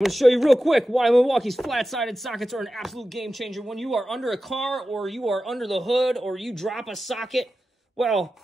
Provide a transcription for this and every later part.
I'm going to show you real quick why Milwaukee's flat-sided sockets are an absolute game changer. When you are under a car or you are under the hood or you drop a socket, well,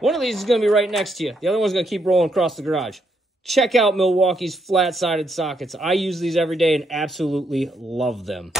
one of these is going to be right next to you. The other one's going to keep rolling across the garage. Check out Milwaukee's flat-sided sockets. I use these every day and absolutely love them.